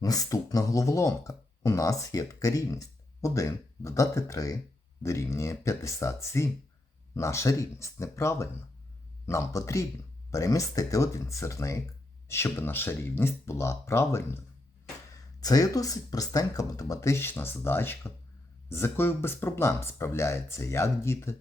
Наступна головоломка. У нас є така рівність. 1 додати 3 дорівнює 57. Наша рівність неправильна. Нам потрібно перемістити один сірник, щоб наша рівність була правильною. Це є досить простенька математична задачка, з якою без проблем справляються як діти,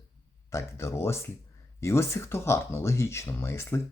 так і дорослі. І усі, хто гарно логічно мислить,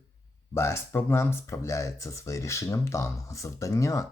без проблем справляється з вирішенням даного завдання.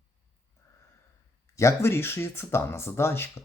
Як вирішується дана задачка?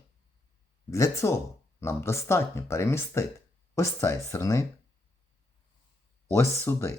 Для цього нам достатньо перемістити ось цей сирник ось сюди.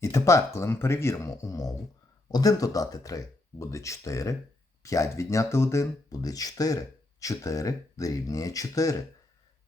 І тепер, коли ми перевіримо умову, 1 додати 3 буде 4, 5 відняти 1 буде 4, 4 дорівнює 4.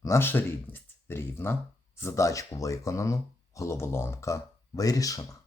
Наша рівність рівна, задачку виконано, головоломка вирішена.